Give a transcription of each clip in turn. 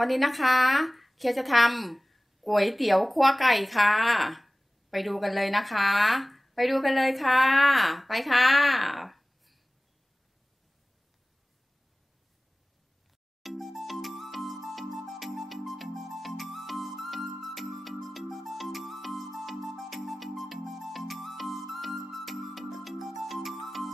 วันนี้นะคะ เคียจะทำก๋วยเตี๋ยวคั่วไก่ค่ะ ไปดูกันเลยนะคะ ไปดูกันเลยค่ะ ไปค่ะ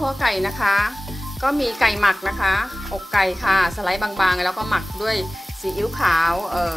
คั่วไก่นะคะ ก็มีไก่หมักนะคะ อกไก่ค่ะ สไลด์บางๆ แล้วก็หมักด้วยซีอิ๊วขาว เอ่อ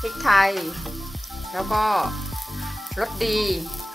พริกไทย แล้วก็รสดี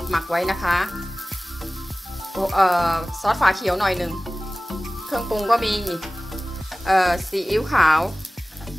หมักไว้นะคะ เอ่อ ซอสฝาเขียวหน่อยหนึ่ง เครื่องปรุงก็มี เอ่อ ซีอิ๊วขาว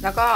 แล้วก็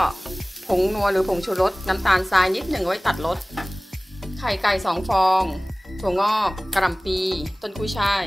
ผงนัวหรือผงชูรส น้ำตาลทรายนิดหนึ่งไว้ตัดรส ไข่ไก่สองฟอง ถั่วงอกกระหล่ำปี ต้นกุ้ยช่าย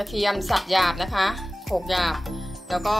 ระเทียมสับหยาบนะคะโขกหยาบ แล้วก็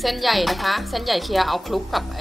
เส้นใหญ่นะคะ เส้นใหญ่เคียเอาคลุกกับไอ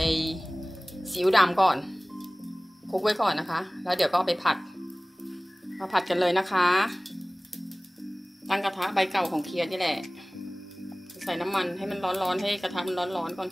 ซีอิ๊วดำก่อนคลุกไว้ก่อนนะคะ แล้วเดี๋ยวก็ไปผัด มาผัดกันเลยนะคะ ตั้งกระทะใบเก่าของเคียนี่แหละ ใส่น้ำมันให้มันร้อนๆให้กระทะมันร้อนๆก่อน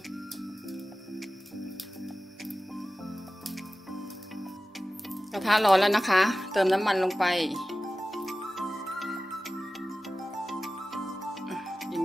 กระทะร้อนแล้วนะคะ เติมน้ำมันลงไป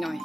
หน่อย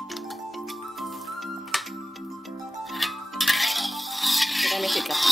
จะได้ไม่ติดกระทะ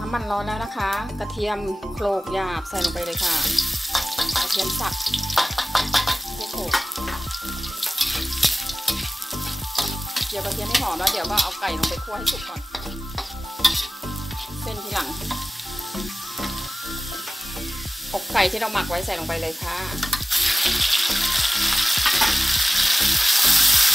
น้ำมันร้อนแล้วนะคะ กระเทียมโขลกหยาบใส่ลงไปเลยค่ะ กระเทียมสับไม่โขลกเดี๋ยวกระเทียมไม่หอมแล้วเดี๋ยวก็เอาไก่ลงไปคั่วให้สุกก่อน เส้นทีหลัง อกไก่ที่เราหมักไว้ใส่ลงไปเลยค่ะ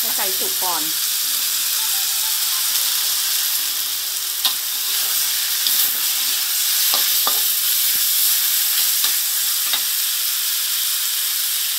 ให้ไก่สุกก่อน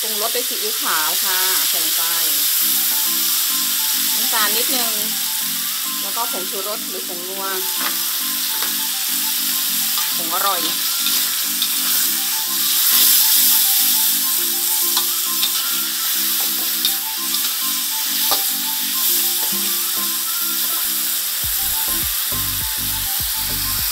ปรุงรสด้วยซีอิ๊วขาวค่ะใส่ลงไปน้ำตาลนิดนึง แล้วก็ผงชูรสหรือผงนัวผงอร่อย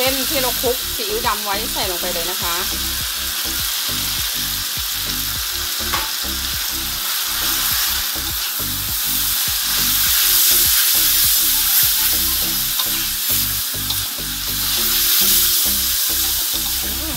เส้นที่เราคลุกซีอิ๊วดำไว้ใส่ลงไปเลยนะคะ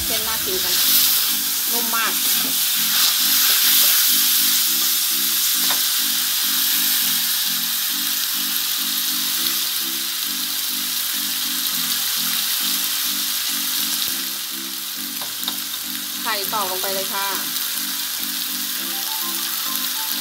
เส้นน่ากินจังนุ่มมาก ตอกลงไปเลยค่ะ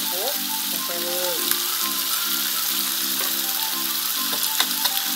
โอ้ลงไปเลย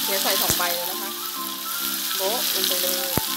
เดี๋ยวใส่สองใบเลยนะคะโบลงไปเลย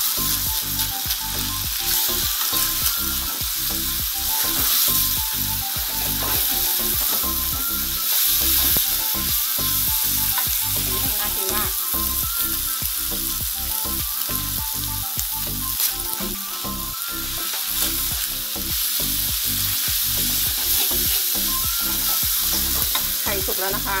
ุกแล้วนะคะ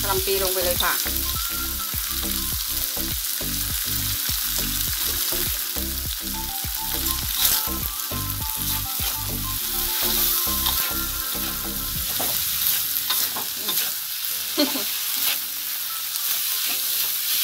กระลำปีลงไปเลยค่ะ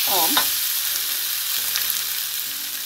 หอม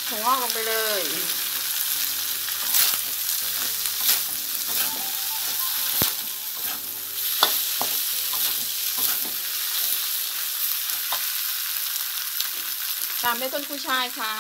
ถั่วงอกลงไปเลย ตามด้วยต้นกุ้ยช่ายค่ะ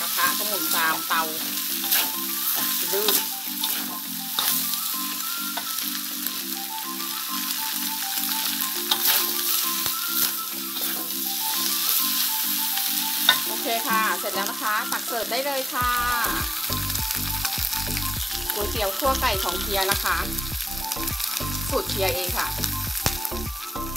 กระทะก็หมุนตามเตาลื่นโอเคค่ะ เสร็จแล้วนะคะ ตักเสิร์ฟได้เลยค่ะก๋วยเตี๋ยวคั่วไก่ของเพียนะคะ สูตรเคียเองค่ะ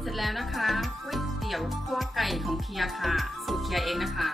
เสร็จแล้วนะคะก๋วยเตี๋ยวคั่วไก่ของเคียค่ะ สูตรเคียเองนะคะ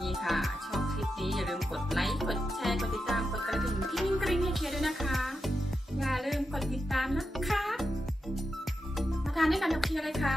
นี่ค่ะ ชอบคลิปนี้อย่าลืมกดไลค์กดแชร์กดติดตามกดกระดิ่งที่นิ้งกริ้งให้เคียด้วยนะคะ อย่าลืมกดติดตามนะคะมาทานด้วยกันกับเคียเลยค่ะ